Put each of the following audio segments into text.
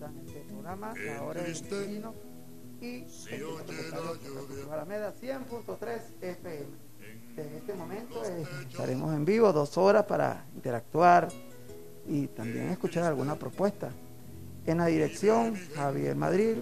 escuchan este programa, La Hora del y Alameda 100.3 FM. En este momento eh, estaremos en vivo dos horas para interactuar y también escuchar alguna propuesta. En la dirección, Javier Madrid,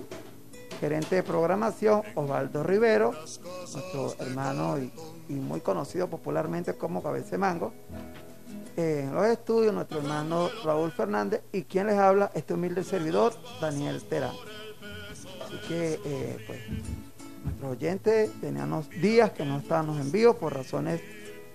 gerente de programación, Osvaldo Rivero, nuestro hermano y, y muy conocido popularmente como Cabece Mango. En los estudios, nuestro hermano Raúl Fernández y quien les habla, este humilde servidor, Daniel Terán. Así que, eh, pues, nuestros oyentes teníamos días que no estábamos en vivo por razones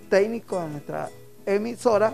técnicas de nuestra emisora.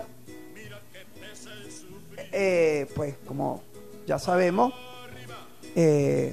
Eh, pues, como ya sabemos, eh,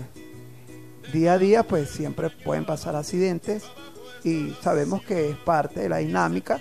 día a día, pues siempre pueden pasar accidentes y sabemos que es parte de la dinámica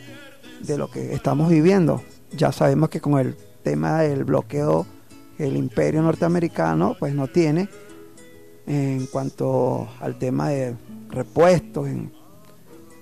de lo que estamos viviendo. Ya sabemos que con el tema del bloqueo, el imperio norteamericano, pues no tiene en cuanto al tema de repuestos, en,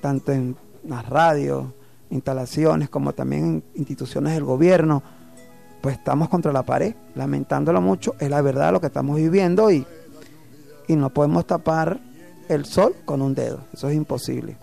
tanto en las radios, instalaciones, como también en instituciones del gobierno, pues estamos contra la pared, lamentándolo mucho, es la verdad lo que estamos viviendo y, y no podemos tapar el sol con un dedo, eso es imposible.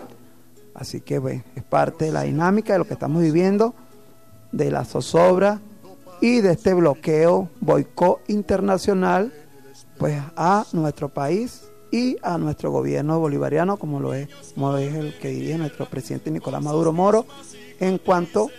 Así que bueno, es parte de la dinámica de lo que estamos viviendo, de la zozobra y de este bloqueo boicot internacional pues a nuestro país y a nuestro gobierno bolivariano como lo es, como es el que dirige nuestro presidente Nicolás Maduro Moro en cuanto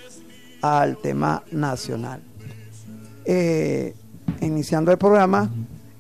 al tema nacional. Eh, iniciando el programa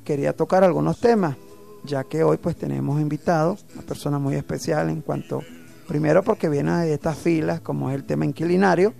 quería tocar algunos temas ya que hoy pues tenemos invitado una persona muy especial en cuanto Primero porque viene de estas filas, como es el tema inquilinario.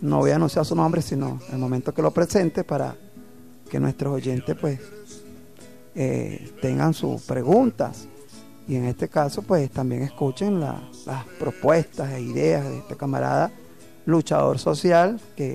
No voy a anunciar su nombre, sino el momento que lo presente para que nuestros oyentes pues eh, tengan sus preguntas y en este caso pues también escuchen las propuestas e ideas de este camarada luchador social que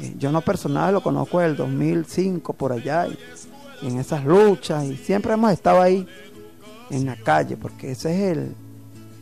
eh, yo no personal lo conozco del 2005 por allá en esas luchas y siempre hemos estado ahí en la calle porque ese es el,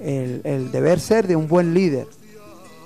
el, deber ser de un buen líder,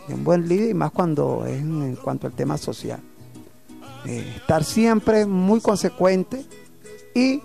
de un buen líder y más cuando es en, cuanto al tema social. Eh, estar siempre muy consecuente y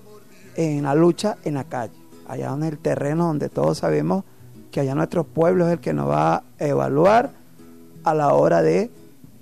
en la lucha en la calle, allá en el terreno donde todos sabemos que allá nuestro pueblo es el que nos va a evaluar a la hora de,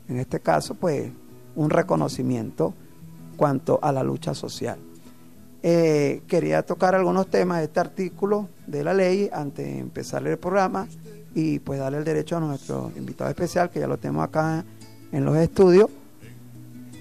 en este caso, pues un reconocimiento cuanto a la lucha social. Eh, quería tocar algunos temas de este artículo de la ley antes de empezar el programa y pues darle el derecho a nuestro invitado especial, que ya lo tenemos acá en los estudios.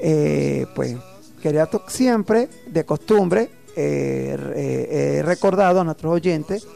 Eh, pues quería siempre, de costumbre, eh, he recordado a nuestros oyentes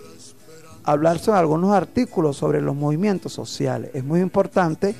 hablar sobre algunos artículos sobre los movimientos sociales. Es muy importante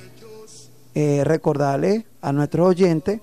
recordarle a nuestros oyentes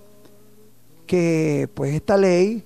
que pues esta ley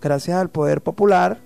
gracias al poder popular,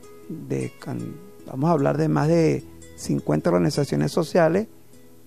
vamos a hablar de más de 50 organizaciones sociales,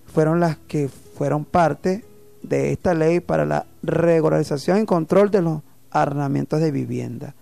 fueron las que fueron parte de esta ley para la regularización y control de los arrendamientos de vivienda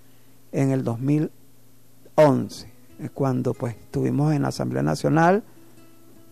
en el 2011, cuando pues estuvimos en la Asamblea Nacional,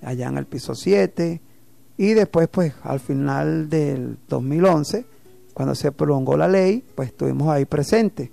allá en el piso 7, y después pues al final del 2011, cuando se prolongó la ley, pues estuvimos ahí presentes.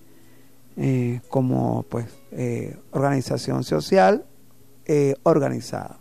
Eh, como pues eh, organización social eh, organizada.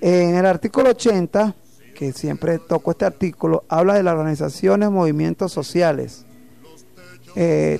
En el artículo 80, que siempre toco este artículo, habla de las organizaciones, movimientos sociales.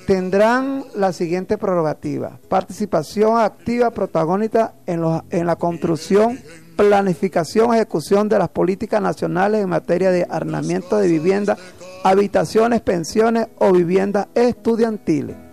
tendrán la siguiente prerrogativa, participación activa, protagonista en, en la construcción, planificación, ejecución de las políticas nacionales en materia de arrendamiento de vivienda, habitaciones, pensiones o viviendas estudiantiles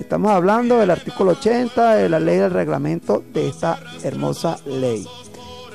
Estamos hablando del artículo 80 de la ley del reglamento de esta hermosa ley.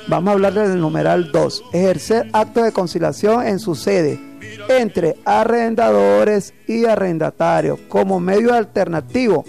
Vamos a hablar del numeral 2. Ejercer actos de conciliación en su sede entre arrendadores y arrendatarios como medio alternativo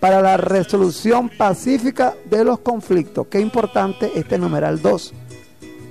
para la resolución pacífica de los conflictos. Qué importante este numeral 2,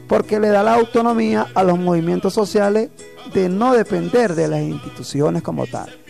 porque le da la autonomía a los movimientos sociales de no depender de las instituciones como tal.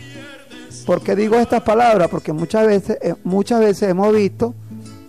¿Por qué digo estas palabras? Porque muchas veces, eh, muchas veces hemos visto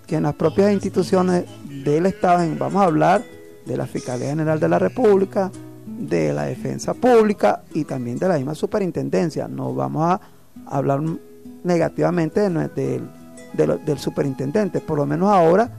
que en las propias instituciones del Estado, vamos a hablar de la Fiscalía General de la República, de la Defensa Pública y también de la misma Superintendencia. No vamos a hablar negativamente del superintendente. Por lo menos ahora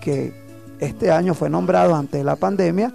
que este año fue nombrado antes de la pandemia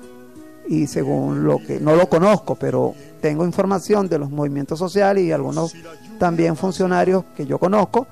y según lo que no lo conozco, pero tengo información de los movimientos sociales y algunos también funcionarios que yo conozco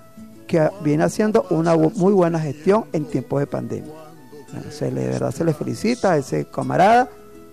que viene haciendo una muy buena gestión en tiempos de pandemia. Se le, de verdad se le felicita a ese camarada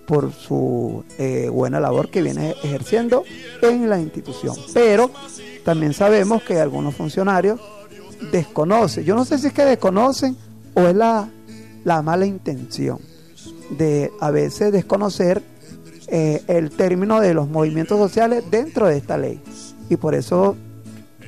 por su eh, buena labor que viene ejerciendo en la institución. Pero también sabemos que algunos funcionarios desconocen, yo no sé si es que desconocen o es la, la mala intención de a veces desconocer eh, el término de los movimientos sociales dentro de esta ley. Y por eso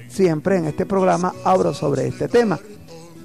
siempre en este programa abro sobre este tema,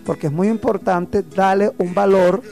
porque es muy importante darle un valor,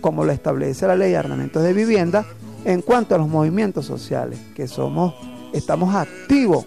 como lo establece la ley de armamentos de vivienda, en cuanto a los movimientos sociales, que somos, estamos activos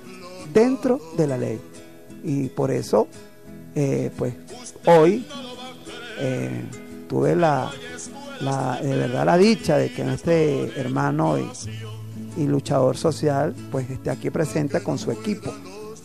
dentro de la ley. Y por eso, eh, pues hoy eh, tuve la, la, de verdad la dicha de que este hermano y, y luchador social pues esté aquí presente con su equipo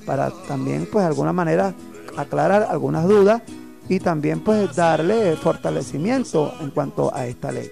para también pues de alguna manera aclarar algunas dudas y también pues darle fortalecimiento en cuanto a esta ley.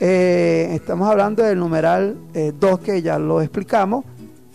Eh, estamos hablando del numeral 2 eh, que ya lo explicamos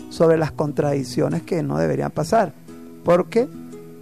sobre las contradicciones que no deberían pasar, porque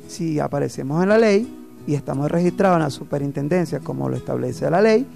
si aparecemos en la ley y estamos registrados en la superintendencia como lo establece la ley,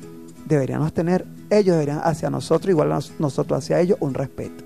deberíamos tener, ellos deberían hacia nosotros, igual nosotros hacia ellos, un respeto.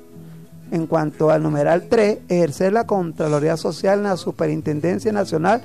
En cuanto al numeral 3, ejercer la Contraloría Social en la Superintendencia Nacional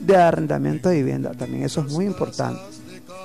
de Arrendamiento de Vivienda. También eso es muy importante.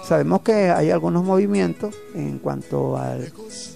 Sabemos que hay algunos movimientos en cuanto al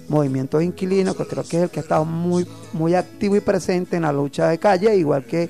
movimiento de inquilinos, que creo que es el que ha estado muy, muy activo y presente en la lucha de calle, igual que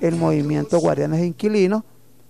el movimiento Guardianes Inquilinos,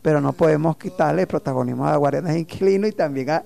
pero no podemos quitarle protagonismo a Guardianes de Inquilinos y también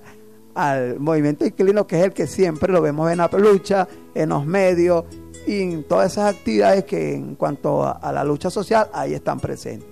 al movimiento de inquilinos, que es el que siempre lo vemos en la lucha, en los medios, y en todas esas actividades que en cuanto a, la lucha social ahí están presentes.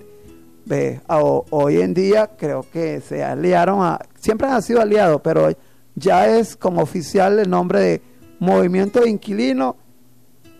Ve, hoy en día creo que se aliaron a, siempre han sido aliados, pero ya es como oficial el nombre de Movimiento de Inquilinos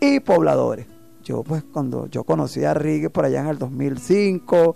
y Pobladores. Yo pues cuando yo conocí a Rigue por allá en el 2005,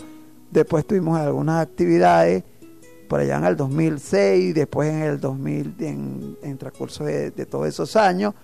después tuvimos algunas actividades por allá en el 2006, después en el 2000, en, en transcurso de todos esos años,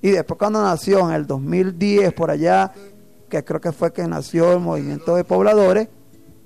y después cuando nació en el 2010 por allá, que creo que fue que nació el movimiento de pobladores,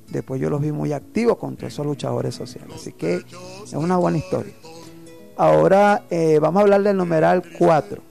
después yo los vi muy activos contra esos luchadores sociales. Así que es una buena historia. Ahora eh, vamos a hablar del numeral 4.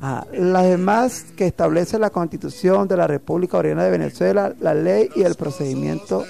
Ah, las demás que establece la Constitución de la República Oriental de Venezuela, la ley y el procedimiento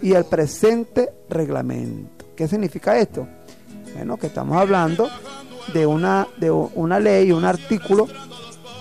y el presente reglamento. ¿Qué significa esto? Bueno, que estamos hablando de una, de una ley, un artículo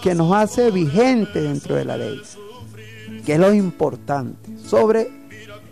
que nos hace vigente dentro de la ley, que es lo importante sobre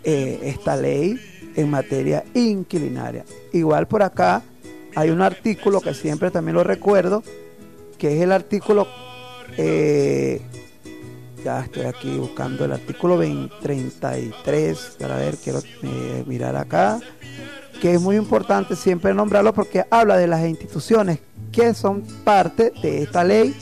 eh, esta ley en materia inquilinaria. Igual por acá hay un artículo que siempre también lo recuerdo, que es el artículo, eh, ya estoy aquí buscando el artículo 33, para ver, quiero eh, mirar acá, que es muy importante siempre nombrarlo porque habla de las instituciones que son parte de esta ley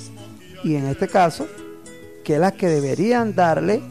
y en este caso que las que deberían darle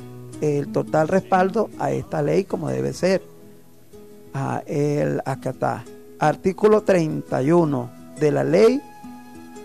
el total respaldo a esta ley como debe ser. A el, acá artículo 31 de la ley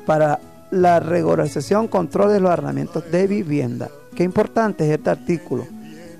para la regularización, control de los arrendamientos de vivienda. Qué importante es este artículo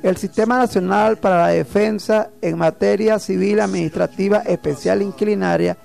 el Sistema Nacional para la Defensa en materia civil, administrativa, especial, inclinaria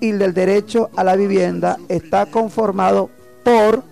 y del derecho a la vivienda está conformado por,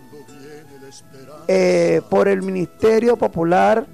eh, por el Ministerio Popular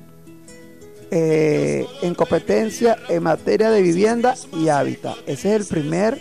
eh, en competencia en materia de vivienda y hábitat. Ese es el primer,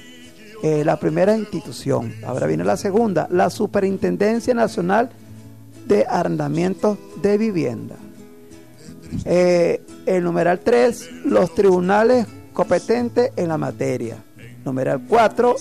eh, la primera institución. Ahora viene la segunda, la Superintendencia Nacional de Arrendamientos de Vivienda. Eh, el numeral 3, los tribunales competentes en la materia. Numeral 4,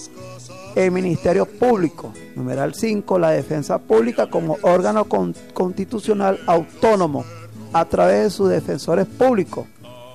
el Ministerio Público. Numeral 5, la defensa pública como órgano constitucional autónomo a través de sus defensores públicos,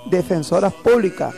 defensoras públicas,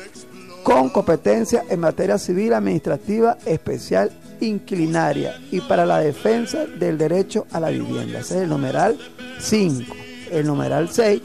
con competencia en materia civil, administrativa, especial, inclinaria y para la defensa del derecho a la vivienda. Ese es el numeral 5. El numeral 6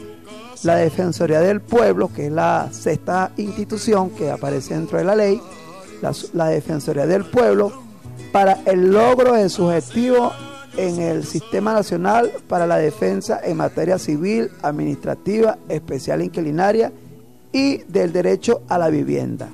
la Defensoría del Pueblo, que es la sexta institución que aparece dentro de la ley, la, Defensoría del Pueblo, para el logro de su objetivo en el Sistema Nacional para la Defensa en materia civil, administrativa, especial inquilinaria y del derecho a la vivienda.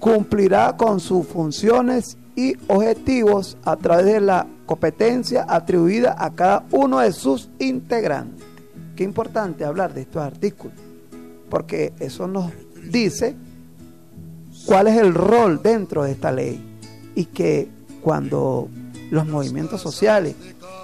Cumplirá con sus funciones y objetivos a través de la competencia atribuida a cada uno de sus integrantes. Qué importante hablar de estos artículos, porque eso nos dice cuál es el rol dentro de esta ley y que cuando los movimientos sociales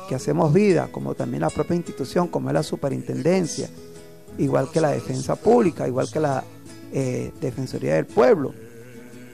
que hacemos vida, como también la propia institución, como es la superintendencia, igual que la defensa pública, igual que la eh, Defensoría del Pueblo,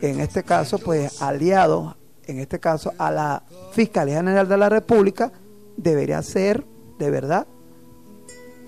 en este caso, pues aliados, en este caso a la Fiscalía General de la República, debería ser, de verdad,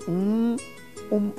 un,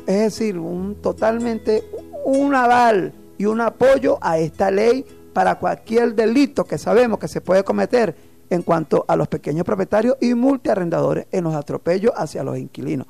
es decir, un totalmente un aval y un apoyo a esta ley para cualquier delito que sabemos que se puede cometer en cuanto a los pequeños propietarios y multiarrendadores en los atropellos hacia los inquilinos.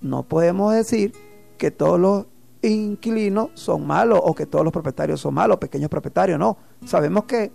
No podemos decir que todos los inquilinos son malos o que todos los propietarios son malos, pequeños propietarios, no. Sabemos que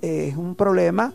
es un problema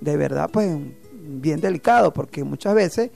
de verdad pues bien delicado porque muchas veces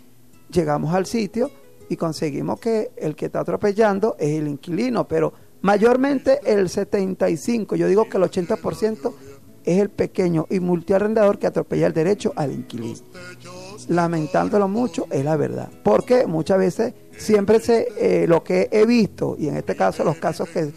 llegamos al sitio y conseguimos que el que está atropellando es el inquilino, pero mayormente el 75, yo digo que el 80% es el pequeño y multiarrendador que atropella el derecho al inquilino. Lamentándolo mucho, es la verdad. Porque muchas veces siempre se, eh, lo que he visto, y en este caso los casos que,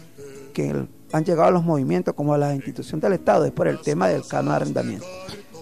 que han llegado a los movimientos como a la institución del Estado, es por el tema del canon de arrendamiento.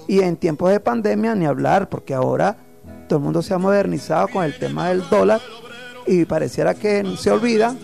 Y en tiempos de pandemia ni hablar, porque ahora todo el mundo se ha modernizado con el tema del dólar y pareciera que se olvida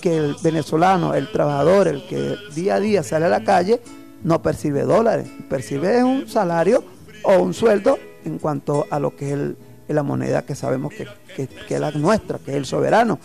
que el venezolano, el trabajador, el que día a día sale a la calle, no percibe dólares, percibe un salario o un sueldo en cuanto a lo que es el, la moneda que sabemos que, es la nuestra, que es el soberano.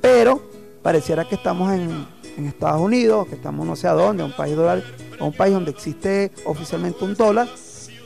Pero pareciera que estamos en, en Estados Unidos, que estamos no sé a dónde, un país dólar, un país donde existe oficialmente un dólar,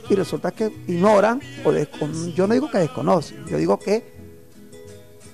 y resulta que ignoran, o yo no digo que desconocen, yo digo que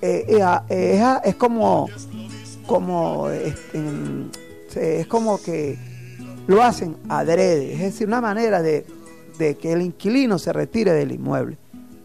eh, eh, eh, es, como, como este, es como que lo hacen adrede, es decir, una manera de, de que el inquilino se retire del inmueble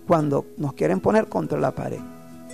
cuando nos quieren poner contra la pared,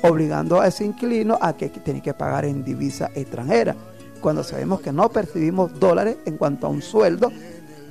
obligando a ese inquilino a que tiene que pagar en divisa extranjera, cuando sabemos que no percibimos dólares en cuanto a un sueldo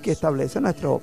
que establece nuestro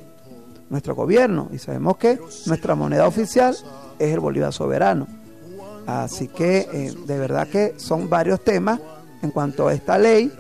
nuestro gobierno y sabemos que nuestra moneda oficial es el Bolívar soberano. Así que eh, de verdad que son varios temas en cuanto a esta ley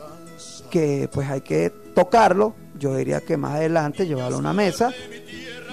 que pues hay que tocarlo. Yo diría que más adelante llevarlo a una mesa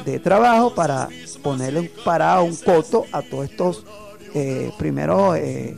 de trabajo para ponerle un parado, un coto a todos estos eh, primeros eh,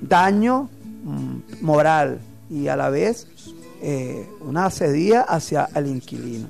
daños mm, moral y a la vez una cedida hacia el inquilino.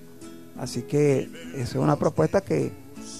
Así que esa es una propuesta que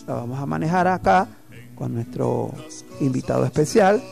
la vamos a manejar acá con nuestro invitado especial.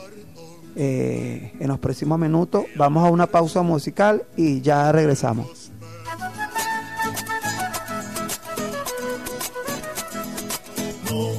Eh, en los próximos minutos vamos a una pausa musical y ya regresamos.